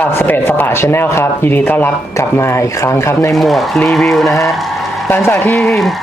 จากสเปซสปาชาแนลครับ ยินดีต้อนรับกลับมาอีกครั้งครับในหมวดรีวิวนะฮะ หลังจากที่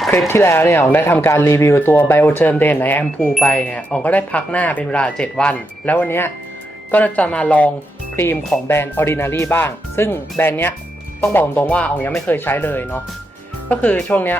คลิปที่แล้วเนี่ยอองได้ทำการรีวิวตัวไบโอเทอร์เดนในแอมพูไปเนี่ยอองก็ได้พักหน้าเป็นเวลา 7 วัน แล้ววันนี้ก็จะมาลองครีมของแบรนด์ Ordinary บ้าง ซึ่งแบรนด์เนี้ยต้องบอกตรงๆว่าอองยังไม่เคยใช้เลยเนาะก็คือช่วงเนี้ย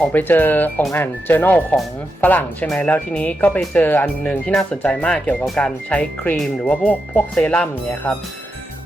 ออกไปเจอของอ่าน journal ของฝรั่งใช่ไหมแล้วทีนี้ก็ไปเจออันหนึ่งที่น่าสนใจมากเกี่ยวกับการใช้ครีม หรือว่าพวกพวกเซรั่มเงี้ยครับ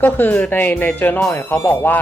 ก็คือในใน journal เนี่ยเขาบอกว่า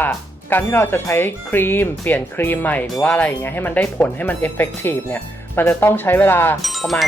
การที่เราจะใช้ครีม เปลี่ยนครีมใหม่หรือว่าอะไรอย่างเงี้ยให้มันได้ผลให้มัน effective เนี่ยมันจะต้องใช้เวลาประมาณ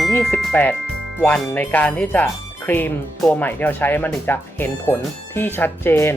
28 วันในการที่จะครีมตัวใหม่ที่เราใช้มันถึงจะเห็นผลที่ชัดเจน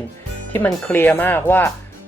ที่มันเคลียร์มากว่า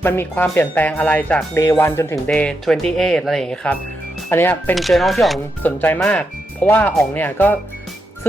มันมีความเปลี่ยนแปลงอะไรจาก day 1 จนถึง day 28 อะไรอย่างเงี้ยครับ อันนี้เป็น journal ที่อ๋องสนใจมาก เพราะว่าอ๋องเนี่ยก็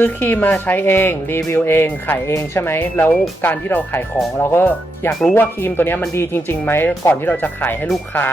ซื้อครีมมาใช้เอง รีวิวเอง ขายเองใช่ไหม แล้วการที่เราขายของ เราก็อยากรู้ว่าครีมตัวนี้มันดีจริงๆไหม ก่อนที่เราจะขายให้ลูกค้า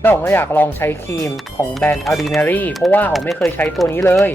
แล้วอ๋องก็อยากลองใช้ครีมของแบรนด์ Ordinary เพราะว่าอ๋องไม่เคยใช้ตัวนี้เลย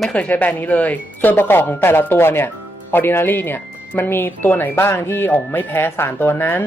ไม่เคยใช้แบรนด์นี้เลย ส่วนประกอบของแต่ละตัวเนี่ย Ordinary เนี่ยมันมีตัวไหนบ้างที่อ๋องไม่แพ้สารตัวนั้น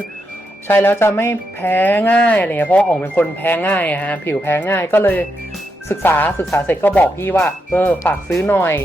ใช้แล้วจะไม่แพ้ง่ายอะไรเงี้ยเพราะอ๋องเป็นคนแพ้ง่ายอะฮะผิวแพ้ง่ายก็เลยศึกษาศึกษาเสร็จก็บอกพี่ว่าเออฝากซื้อหน่อย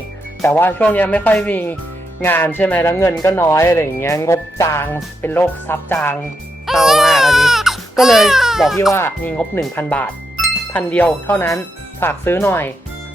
แต่ว่าช่วงเนี้ยไม่ค่อยมีงานใช่ไหมแล้วเงินก็น้อยอะไรอย่างเงี้ยงบจางเป็นโรคซับจางเศร้ามากอันนี้ ก็เลยบอกพี่ว่ามีงบ 1,000 บาทพันเดียวเท่านั้นฝากซื้อหน่อย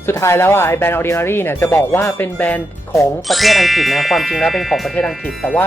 สุดท้ายแล้วอะไอแบรนด์ Ordinary เนี่ยจะบอกว่าเป็นแบรนด์ของประเทศอังกฤษนะความจริงแล้วเป็นของประเทศอังกฤษ แต่ว่า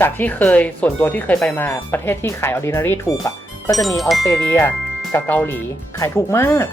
จากที่เคยส่วนตัวที่เคยไปมาประเทศที่ขาย Ordinary ถูกอะก็จะมีออสเตรเลียกับเกาหลีขายถูกมาก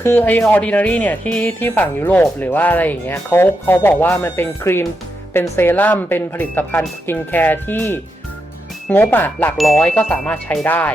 คือไอ Ordinary เนี่ยที่ที่ฝั่งยุโรปหรือว่าอะไรอย่างเงี้ยเขาเขาบอกว่ามันเป็นครีมเป็นเซรั่มเป็นผลิตภัณฑ์สกินแคร์ที่งบอะหลักร้อยก็สามารถใช้ได้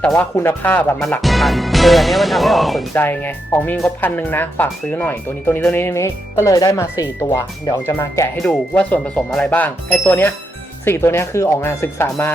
แต่ว่าคุณภาพอะมันหลักพันเออเนี้ยมันทำให้ออกสนใจไงของมีงบพันหนึ่งนะ ฝากซื้อหน่อยตัวนี้ตัวนี้ตัวนี้ตัวนี้ก็เลยได้มา 4 ตัว เดี๋ยวจะมาแกะให้ดูว่าส่วนผสมอะไรบ้างไอตัวเนี้ยสี่ตัวเนี้ยคือออกงานศึกษามา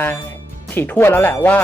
ถี่ถ้วแล้วแหละว่า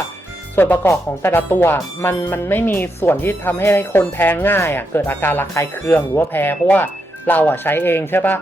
ส่วนประกอบของแต่ละตัวมันมันไม่มีส่วนที่ทำให้คนแพ้ง่ายอะเกิดอาการระคายเคืองหรือว่าแพ้ เพราะว่าเราอะใช้เองใช่ปะ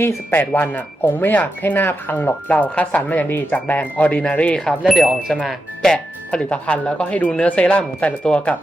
28 วันอะองไม่อยากให้หน้าพังหรอกเราคัดสรรมาอย่างดีจากแบรนด์ Ordinary ครับ แล้วเดี๋ยวอองจะมาแกะผลิตภัณฑ์แล้วก็ให้ดูเนื้อเซรั่มของแต่ละตัวกับ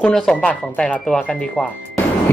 คุณสมบัติของแต่ละตัวกันดีกว่า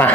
มา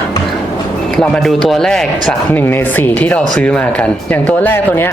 เรามาดูตัวแรกจากหนึ่งในสี่ที่เราซื้อมากัน อย่างตัวแรกตัวเนี้ย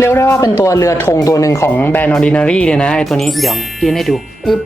เรียกได้ว่าเป็นตัวเรือธงตัวหนึ่งของแบรนด์ Ordinary เลยนะไอตัวนี้เดี๋ยวยื่นให้ดูอึ๊บ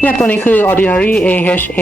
เนี่ยตัวนี้คือ Ordinary AHA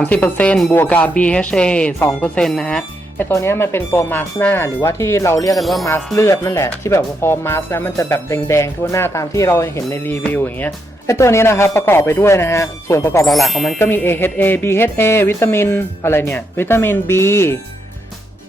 30%บวกกับ BHA 2%นะฮะไอตัวนี้มันเป็นตัวมาสหน้าหรือว่าที่เราเรียกกันว่ามาสเลือดนั่นแหละ ที่แบบพอมาสแล้วมันจะแบบแดงๆทั่วหน้าตามที่เราเห็นในรีวิวอย่างเงี้ยไอตัวนี้นะครับประกอบไปด้วยนะฮะส่วนประกอบหลักๆของมันก็มี AHA BHA วิตามินอะไรเนี่ยวิตามิน B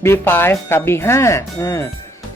B5 กับ B5 อืม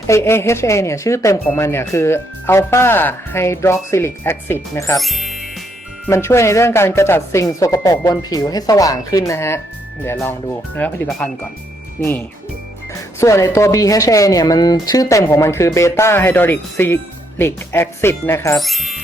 AHA เนี่ยชื่อเต็มของมันเนี่ยคือ Alpha Hydroxylic Acid นะครับ มันช่วยในเรื่องการกระจัดสิ่งสกปรกบนผิวให้สว่างขึ้นนะฮะ เดี๋ยวลองดูเนื้อผลิตภัณฑ์ก่อน นี่ ส่วนในตัว BHA เนี่ยมันชื่อเต็มของมันคือ Beta Hydroxylic Acid นะครับ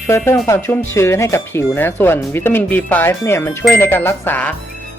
ช่วยเพิ่มความชุ่มชื้นให้กับผิวนะ ส่วนวิตามิน B5 เนี่ยมันช่วยในการรักษา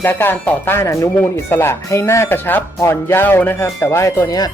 และการต่อต้านอนุมูลอิสระให้หน้ากระชับอ่อนเยาว์นะครับ แต่ว่าไอตัวเนี้ย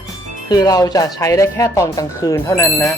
คือเราจะใช้ได้แค่ตอนกลางคืนเท่านั้นนะ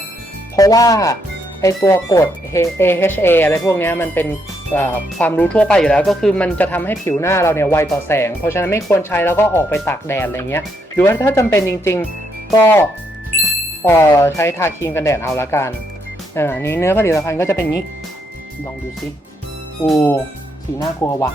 เพราะว่าไอตัวกด AHA อะไรพวกเนี้ยมันเป็นความรู้ทั่วไปอยู่แล้วก็คือมันจะทำให้ผิวหน้าเราเนี่ยไวต่อแสง เพราะฉะนั้นไม่ควรใช้แล้วก็ออกไปตากแดดอะไรเงี้ยหรือว่าถ้าจำเป็นจริง ๆ ก็อ่อใช้ทาครีมกันแดดเอาละกันอันนี้เนื้อผลิตภัณฑ์ก็จะเป็นนี้ ลองดูสิโอ้สีน่ากลัวว่ะ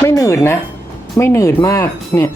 ไม่หนืดนะ ไม่หนืดมากเนี่ย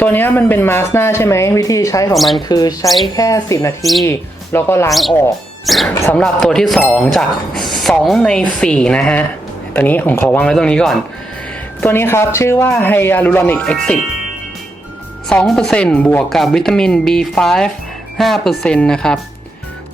ตัวนี้มันเป็นมาสหน้าใช่ไหม วิธีใช้ของมันคือใช้แค่ 10 นาที แล้วก็ล้างออกสำหรับตัวที่ 2 จาก 2 ใน 4 นะฮะ ตัวนี้ผมขอวางไว้ตรงนี้ก่อน ตัวนี้ครับชื่อว่า Hyaluronic Acid 2%บวกกับวิตามิน B5 5%นะครับ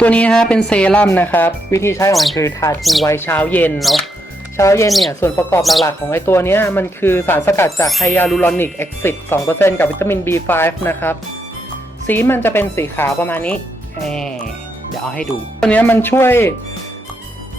ตัวนี้ฮะเป็นเซรั่มนะครับ วิธีใช้ของมันคือทาทิ้งไว้เช้าเย็นเนาะเช้าเย็นเนี่ยส่วนประกอบหลักๆของไอตัวนี้มันคือสารสกัดจากไฮยาลูรอนิกแอซิด2%กับวิตามิน B5 นะครับ สีมันจะเป็นสีขาวประมาณนี้เดี๋ยวเอาให้ดู ตัวนี้มันช่วย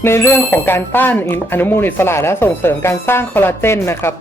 ในเรื่องของการต้านอนุมูลอิสระและส่งเสริมการสร้างคอลลาเจนนะครับ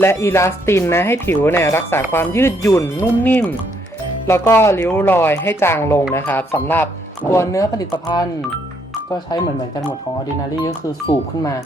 และอีลาสตินนะให้ผิวเนี่ยรักษาความยืดหยุ่นนุ่มนิ่ม แล้วก็ริ้วรอยให้จางลงนะครับสำหรับ ตัวเนื้อผลิตภัณฑ์ก็ใช้เหมือนเหมือนกันหมดของ Ordinary ก็คือสูบขึ้นมา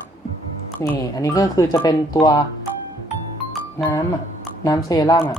นี่ อันนี้ก็คือจะเป็นตัวน้ำอะน้ำเซรั่มอะ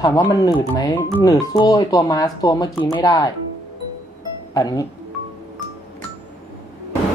ถามว่ามันหนืดไหม หนืดสู้ไอตัวมาสตัวเมื่อกี้ไม่ได้แบบนี้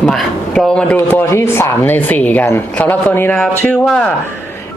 มา เรามาดูตัวที่ 3 ใน 4 กันสำหรับตัวนี้นะครับ ชื่อว่า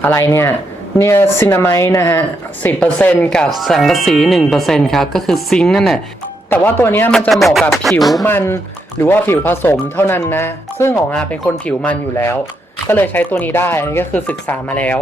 อะไรเนี่ย เนี่ยซินามายนะฮะ 10%กับสังกะสี 1%ครับ ก็คือซิงค์นั่นแหละ แต่ว่าตัวนี้มันจะเหมาะกับผิวมัน หรือว่าผิวผสมเท่านั้นนะ ซึ่งของอาเป็นคนผิวมันอยู่แล้ว ก็เลยใช้ตัวนี้ได้ อันนี้ก็คือศึกษามาแล้ว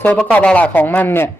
ส่วนประกอบหลักของมันเนี่ย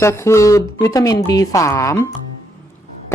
จะคือวิตามิน B3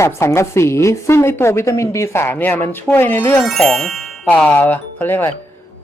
กับสังกะสี ซึ่งไอตัววิตามิน B3 เนี่ยมันช่วยในเรื่องของเอ่อเขาเรียกอะไร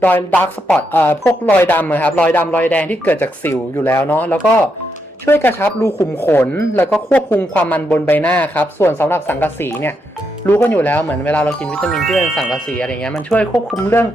รอยดาร์กสปอตเอ่อพวกรอยดำอะครับรอยดำรอยแดงที่เกิดจากสิวอยู่แล้วเนาะแล้วก็ ช่วยกระชับรูขุมขน แล้วก็ควบคุมความมันบนใบหน้าครับ ส่วนสำหรับสังกะสีเนี่ยรู้กันอยู่แล้วเหมือนเวลาเรากินวิตามินที่เป็นสังกะสีอะไรเงี้ยมันช่วยควบคุมเรื่อง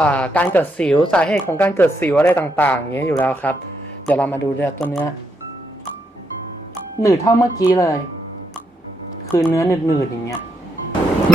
อการเกิดสิวสาเหตุของการเกิดสิวอะไรต่างๆอย่างเงี้ยอยู่แล้วครับ เดี๋ยวเรามาดูเรื่อตัวเนื้อหนืดเท่าเมื่อกี้เลย คือเนื้อหนืดๆอย่างเงี้ย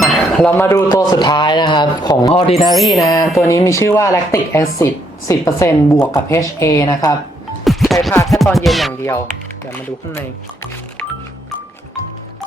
มาเรามาดูตัวสุดท้ายนะครับ ของ Ordinary นะ ตัวนี้มีชื่อว่า Lactic Acid 10%บวกกับ HA นะครับ ช้ทาแค่ตอนเย็นอย่างเดียว เดี๋ยวมาดูข้างใน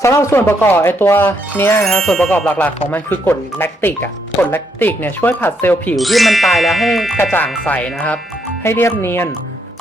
สำหรับส่วนประกอบไอตัวเนี้ยนะครับส่วนประกอบหลักๆของมันคือกรดแลคติกอะกรดแลคติกเนี่ยช่วยผัดเซลล์ผิวที่มันตายแล้วให้กระจ่างใสนะครับ ให้เรียบเนียน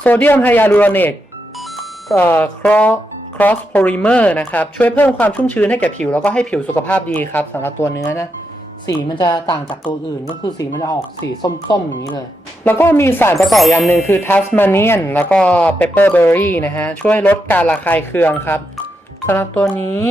โซเดียมไฮยาลูรอเนตเอ่อ cross cross polymer นะครับ ช่วยเพิ่มความชุ่มชื้นให้แก่ผิวแล้วก็ให้ผิวสุขภาพดีครับสำหรับตัวเนื้อนะ สีมันจะต่างจากตัวอื่นก็คือสีมันจะออกสีส้มๆอย่างนี้เลย แล้วก็มีสารประกอบอย่างหนึ่งคือ tasmanian แล้วก็ pepperberry นะฮะ ช่วยลดการระคายเคืองครับสำหรับตัวนี้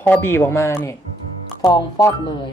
พอบีบออกมาเนี่ย ฟองฟอดเลย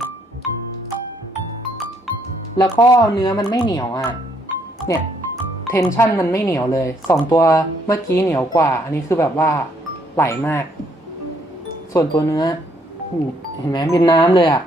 แล้วก็เนื้อมันไม่เหนียวอะ เนี่ยเทนชั่นมันไม่เหนียวเลยสองตัวเมื่อกี้เหนียวกว่า อันนี้คือแบบว่าไหลมาก ส่วนตัวเนื้อเห็นไหมเป็นน้ำเลยอะ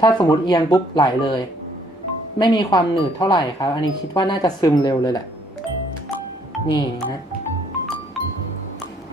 ถ้าสมมติเอียงปุ๊บไหลเลย ไม่มีความหนืดเท่าไหร่ครับ อันนี้คิดว่าน่าจะซึมเร็วเลยแหละ นี่นะ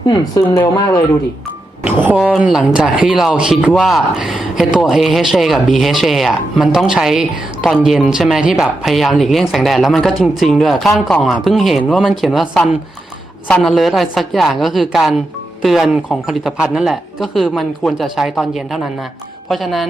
อืมซึมเร็วมากเลยดูดิทุกคนหลังจากที่เราคิดว่าไอตัว AHA กับ BHA อะมันต้องใช้ตอนเย็นใช่ไหมที่แบบพยายามหลีกเลี่ยงแสงแดดแล้วมันก็จริง ๆ ด้วยข้างกล่องอะเพิ่งเห็นว่ามันเขียนว่า sun sun alert อะไรสักอย่างก็คือการเตือนของผลิตภัณฑ์นั่นแหละ ก็คือมันควรจะใช้ตอนเย็นเท่านั้นนะ เพราะฉะนั้น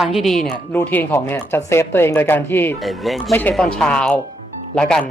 ทางที่ดีเนี่ยรูทีนของเนี่ยจะเซฟตัวเองโดยการที่ไม่ใช่ตอนเช้าแล้วกัน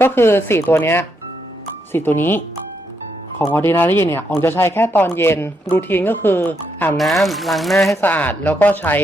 ก็คือสี่ตัวเนี้ยสี่ตัวนี้ของ Ordinary เนี่ยอองจะใช้แค่ตอนเย็นรูทีนก็คืออาบน้ำล้างหน้าให้สะอาด แล้วก็ใช้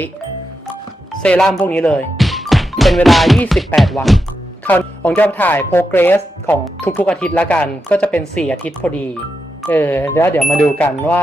เซรั่มพวกนี้เลย เป็นเวลา 28 วันคราวของจะถ่าย progress ของทุกๆอาทิตย์ละกัน ก็จะเป็น 4 อาทิตย์พอดี เออแล้วเดี๋ยวมาดูกันว่า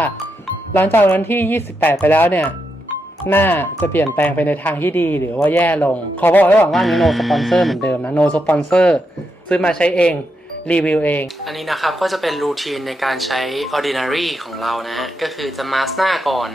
หลังจากวันที่ 28 ไปแล้วเนี่ย หน้าจะเปลี่ยนแปลงไปในทางที่ดีหรือว่าแย่ลง ขอบอกไว้ก่อนว่านี้ no sponsor เหมือนเดิมนะ no sponsor ซื้อมาใช้เองรีวิวเอง อันนี้นะครับก็จะเป็นรูทีนในการใช้ ordinary ของเรานะฮะ ก็คือจะมาสหน้าก่อน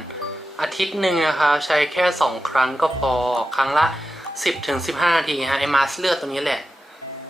อาทิตย์หนึ่งนะครับใช้แค่ 2 ครั้งก็พอครั้งละ 10ถึง15 นาทีฮะไอ้มาสเลือดตัวนี้แหละ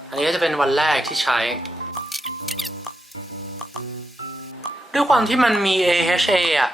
อันนี้ก็จะเป็นวันแรกที่ใช้ด้วยความที่มันมี AHA อะ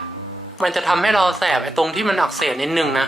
มันจะทำให้เราแสบไอ้ตรงที่มันอักเสบนิดนึงนะ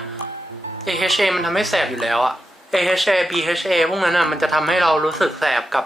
AHA มันทำให้แสบอยู่แล้วอะ AHA BHA พวกนั้นอะมันจะทำให้เรารู้สึกแสบกับ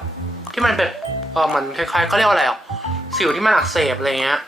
ที่มันแบบเออมันคล้ายๆเขาเรียกว่าอะไรอะสิวที่มันอักเสบอะไรเงี้ย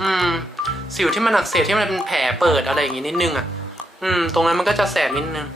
อืม สิวที่มันอักเสบที่มันเป็นแผลเปิดอะไรอย่างงี้นิดนึงอะอืม ตรงนั้นมันก็จะแสบนิดนึง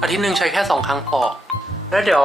อาทิตย์หนึ่งใช้แค่สองครั้งพอ แล้วเดี๋ยว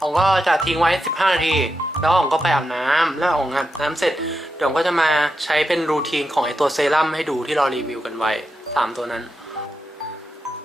อ๋องก็จะทิ้งไว้15นาที แล้วอ๋องก็ไปอาบน้ำ แล้วอ๋องอาบน้ำเสร็จเดี๋ยวก็จะมาใช้เป็นรูทีนของไอตัวเซรั่มให้ดูที่เรารีวิวกันไว้ 3 ตัวนั้น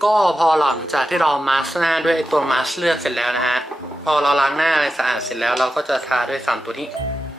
ก็พอหลังจากที่เรามาส์หน้าด้วยไอตัวมาส์เลือกเสร็จแล้วนะฮะ พอเราล้างหน้าอะไรสะอาดเสร็จแล้วเราก็จะทาด้วย 3 ตัวนี้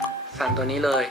3 ตัวนี้เลย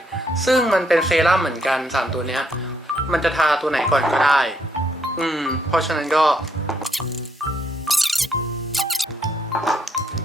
ซึ่งมันเป็นเซรั่มเหมือนกัน 3 ตัวเนี้ย มันจะทาตัวไหนก่อนก็ได้ อืม เพราะฉะนั้นก็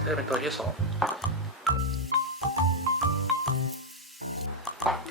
จะเป็นตัวที่2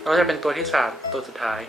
ก็จะเป็นตัวที่สามตัวสุดท้าย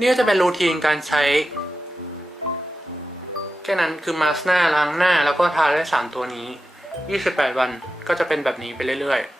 นี่จะเป็นรูทีนการใช้ แค่นั้นคือมาสหน้าล้างหน้าแล้วก็ทาได้สามตัวนี้ 28 วันก็จะเป็นแบบนี้ไปเรื่อยๆ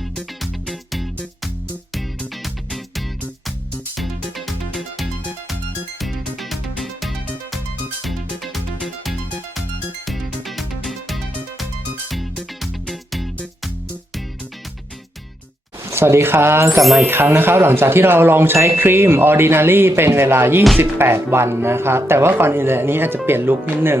วัสดีครับกลับมาอีกครั้งนะครับ หลังจากที่เราลองใช้ครีม Ordinary เป็นเวลา 28 วันนะครับ แต่ว่าก่อนอื่นเลยอันนี้อาจจะเปลี่ยนลุคนิดนึง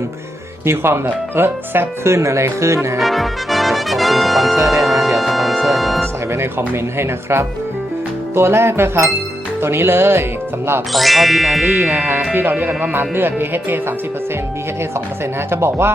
มีความแบบเออแซบขึ้นอะไรขึ้นนะขอบคุณสปอนเซอร์ได้นะเดี๋ยวสปอนเซอร์เดี๋ยวใส่ไว้ในคอมเมนต์ให้นะครับ ตัวแรกนะครับ ตัวนี้เลยสำหรับของ Ordinary นะฮะที่เราเรียกกันว่ามาร์เลือด AHA 30% BHA 2%นะฮะจะบอกว่า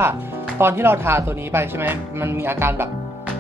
ตอนที่เราทาตัวนี้ไปใช่ไหมมันมีอาการแบบ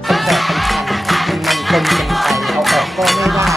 แสบคัน ๆมันเป็นเป็นไข่เอาออกก็ไม่ได้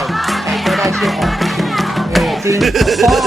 แต่ก็ได้ช่วยออกเออจริงเพราะว่า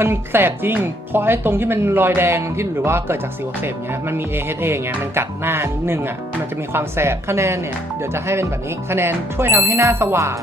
มันแสบจริง เพราะไอ้ตรงที่มันรอยแดงที่หรือว่าเกิดจากสิวอักเสบเนี้ยมันมี AHA เงี้ยมันกัดหน้านิดนึงอะมันจะมีความแสบคะแนนเนี่ยเดี๋ยวจะให้เป็นแบบนี้คะแนนช่วยทำให้หน้าสว่าง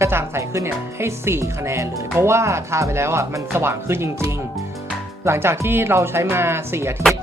กระจ่างใสขึ้นเนี่ยให้ 4 คะแนนเลย เพราะว่าทาไปแล้วอะมันสว่างขึ้นจริง ๆ หลังจากที่เราใช้มา 4 อาทิตย์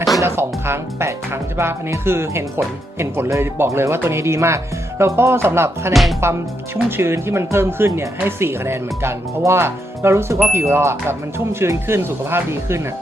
อาทิตย์ละ 2 ครั้ง 8 ครั้งใช่ป่ะอันนี้คือเห็นผลเห็นผลเลยบอกเลยว่าตัวนี้ดีมาก แล้วก็สำหรับคะแนนความชุ่มชื้นที่มันเพิ่มขึ้นเนี่ยให้ 4 คะแนนเหมือนกัน เพราะว่าเรารู้สึกว่าผิวเราอะแบบมันชุ่มชื้นขึ้นสุขภาพดีขึ้นอะ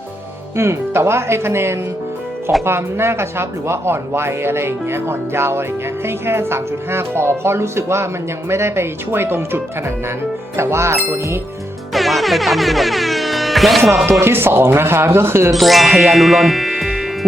อืมแต่ว่าไอ้คะแนนของความหน้ากระชับหรือว่าอ่อนวัยอะไรอย่างเงี้ยอ่อนยาวอะไรเงี้ยให้แค่ 3.5คอเพราะรู้สึกว่ามันยังไม่ได้ไปช่วยตรงจุดขนาดนั้น แต่ว่าตัวนี้แต่ว่าไปตำด่วนและสำหรับตัวที่ 2 นะครับ ก็คือตัวไฮยาลูรอน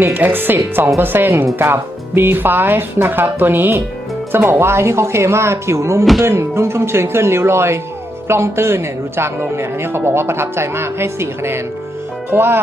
นิกเอ็กซิส2%กับ B5 นะครับตัวนี้ จะบอกว่าไอ้ที่เขาเคมาผิวนุ่มขึ้น นุ่มชุ่มชื้นขึ้นริ้วรอยกล้องตื้นเนี่ยดูจางลงเนี่ยอันนี้เขาบอกว่าประทับใจมากให้ 4 คะแนน เพราะว่า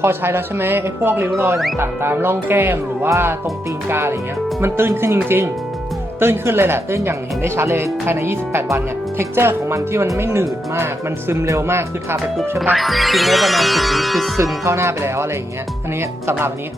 พอใช้แล้วใช่ไหมไอ้พวกริ้วรอยต่างๆ ตามร่องแก้มหรือว่าตรงตีนกาอะไรเงี้ยมันตื้นขึ้นจริง ๆ ตื้นขึ้นเลยแหละตื้นอย่างเห็นได้ชัดเลยภายใน 28 วันเนี่ยเท็กเจอร์ของมันที่มันไม่หนืดมาก มันซึมเร็วมากคือทาไปปุ๊บใช่ปะทิ้งไว้ประมาณสิบวิคือซึมเข้าหน้าไปแล้วอะไรอย่างเงี้ยอันนี้สำหรับอันนี้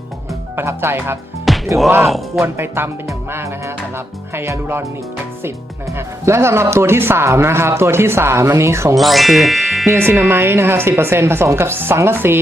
ประทับใจครับ ถือว่าควรไปตำเป็นอย่างมากนะฮะสำหรับไฮยาลูรอนิกแอซิดนะฮะและสำหรับตัวที่ 3 นะครับ ตัวที่ 3 อันนี้ของเราคือเนียซินามายนะครับ10%ผสมกับสังกะสี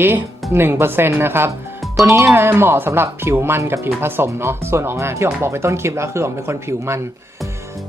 1%นะครับตัวนี้นะเหมาะสำหรับผิวมันกับผิวผสมเนาะส่วนอ๋องอะที่อ๋องบอกไปต้นคลิปแล้วคืออ๋องเป็นคนผิวมัน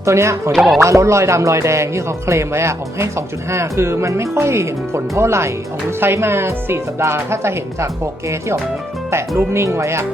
ตัวเนี้ยผมจะบอกว่าลดรอยดำรอยแดงที่เขาเคลมไว้อะออกให้ 2.5 คือมันไม่ค่อยเห็นผลเท่าไหร่ออกใช้มา 4 สัปดาห์ ถ้าจะเห็นจากโปรเกสที่ออกแตะรูปนิ่งไว้อะ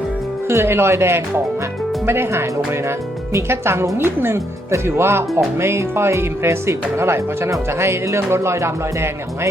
คือไอ้รอยแดงของอะไม่ได้หายลงเลยนะ มีแค่จางลงนิดนึง แต่ถือว่าออกไม่ค่อยอิมเพรสซีฟกันเท่าไหร่ เพราะฉะนั้นผมจะให้เรื่องลดรอยดำรอยแดงเนี่ยผมให้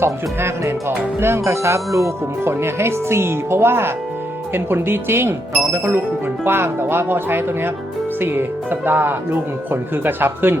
2.5 คะแนนพอ เรื่องกระชับรูขุมขนเนี่ยให้ 4 เพราะว่าเห็นผลดีจริง น้องเป็นคนรูขุมขนกว้าง แต่ว่าพอใช้ตัวเนี้ย4สัปดาห์รูขุมขนคือกระชับขึ้น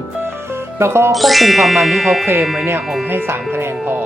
แล้วก็ควบคุมความมันที่เขาเคลมไว้เนี่ยอองให้ 3 คะแนนพอ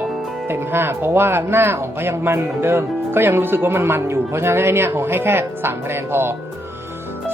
ต็ม 5 เพราะว่าหน้าอ่องก็ยังมันเหมือนเดิม ก็ยังรู้สึกว่ามันมันอยู่ เพราะฉะนั้นไอเนี่ยอ่องให้แค่ 3 คะแนนพอ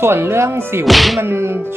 ส่วนเรื่องสิวที่มัน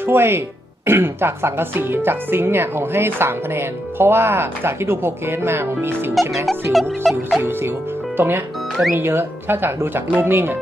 ช่วยจากสังกะสีจากซิงค์เนี่ยอ่องให้ 3 คะแนน เพราะว่าจากที่ดูโปรเกสมาอ่องมีสิวใช่ไหมสิวสิวสิวสิว ตรงเนี้ยจะมีเยอะถ้าจากดูจากรูปนิ่งอะ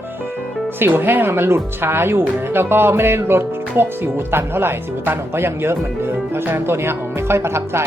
สิวแห้งมันหลุดช้าอยู่นะแล้วก็ไม่ได้ลดพวกสิวตันเท่าไหร่สิวตันของก็ยังเยอะเหมือนเดิม เพราะฉะนั้นตัวเนี้ยของไม่ค่อยประทับใจ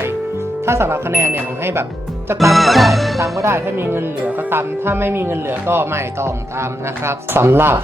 ถ้าสำหรับคะแนนเนี่ยของให้แบบ จะตามก็ได้ตามก็ได้ถ้ามีเงินเหลือก็ตามถ้าไม่มีเงินเหลือก็ไม่ต้องตามนะครับสำหรับ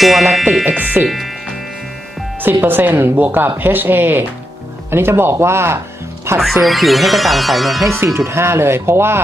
ตัว lactic exit 10%บวกกับ HA อันนี้จะบอกว่าผัดเซลล์ผิวให้กระจ่างใสเนี่ยให้ 4.5 เลย เพราะว่า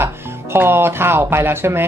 พอทาออกไปแล้วใช่ไหม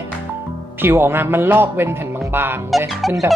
ผิวออกมามันลอกเป็นแผ่นบางๆเลยเป็นแบบ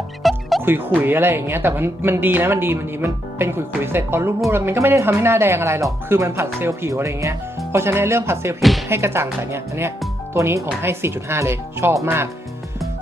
ขุยๆอะไรอย่างเงี้ยแต่มันมันดีนะมันดีมันดีมันเป็นขุยๆเสร็จพอรูปๆแล้วมันก็ไม่ได้ทำให้หน้าแดงอะไรหรอกคือมันผัดเซลล์ผิวอะไรเงี้ยเพราะฉะนั้นเรื่องผัดเซลล์ผิวให้กระจ่างใสเนี่ยอันเนี้ยตัวนี้ของให้ 4.5 เลยชอบมาก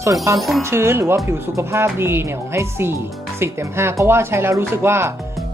ส่วนความชุ่มชื้นหรือว่าผิวสุขภาพดีเนี่ยของให้ 4 4เต็ม5เพราะว่าใช้แล้วรู้สึกว่า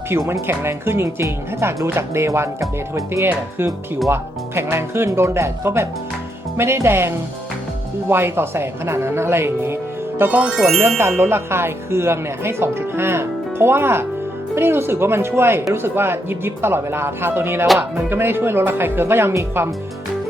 ผิวมันแข็งแรงขึ้นจริง ๆ ถ้าจากดูจาก day 1กับ day 28อะคือผิวอะแข็งแรงขึ้นโดนแดดก็แบบไม่ได้แดงไวต่อแสงขนาดนั้นอะไรอย่างนี้ แล้วก็ส่วนเรื่องการลดระคาเครืองเนี่ยให้ 2.5 เพราะว่าไม่ได้รู้สึกว่ามันช่วย รู้สึกว่ายิบยิบตลอดเวลาทาตัวนี้แล้วอะมันก็ไม่ได้ช่วยลดระคายเคืองก็ยังมีความ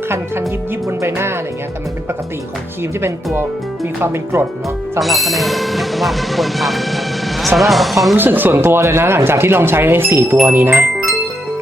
คันคันยิบยิบบนใบหน้าอะไรเงี้ยแต่มันเป็นปกติของครีมที่เป็นตัวมีความเป็นกรดเนาะสำหรับคะแนนเนี่ยว่าควรทำสำหรับความรู้สึกส่วนตัวเลยนะ หลังจากที่ลองใช้ไอ้สี่ตัวนี้นะ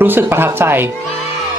รู้สึกประทับใจ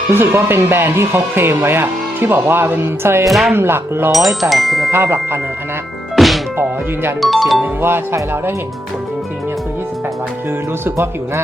รู้สึกว่าเป็นแบรนด์ที่เขาเคลมไว้อะที่บอกว่าเป็นเซรั่มหลักร้อยแต่คุณภาพหลักพันนะอันนะ ขอยืนยันอีกเสียงหนึ่งว่าใช้แล้วได้เห็นผลจริงๆเนี่ยคือ 28 วันคือรู้สึกว่าผิวหน้า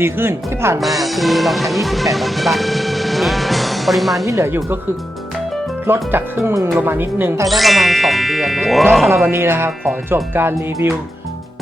ดีขึ้นที่ผ่านมาคือเราใช้ 28 วันใช่ปะนี่ปริมาณที่เหลืออยู่ก็คือลดจากครึ่งมือลงมานิดนึงใช้ได้ประมาณ 2 เดือนนะว้าวและสำหรับวันนี้นะครับ ขอจบการรีวิว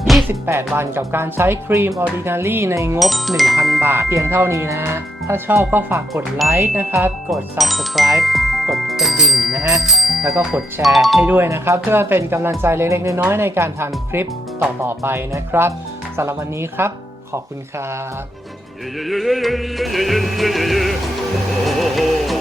28 วันกับการใช้ครีม Ordinary ในงบ 1,000 บาทเพียงเท่านี้นะฮะถ้าชอบก็ฝากกดไลค์นะครับ กด Subscribe กดกระดิ่ง นะฮะ แล้วก็กดแชร์ให้ด้วยนะครับ เพื่อเป็นกำลังใจเล็กๆ น้อยๆ ในการทำคลิปต่อๆไปนะครับสำหรับวันนี้ครับ ขอบคุณครั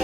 บ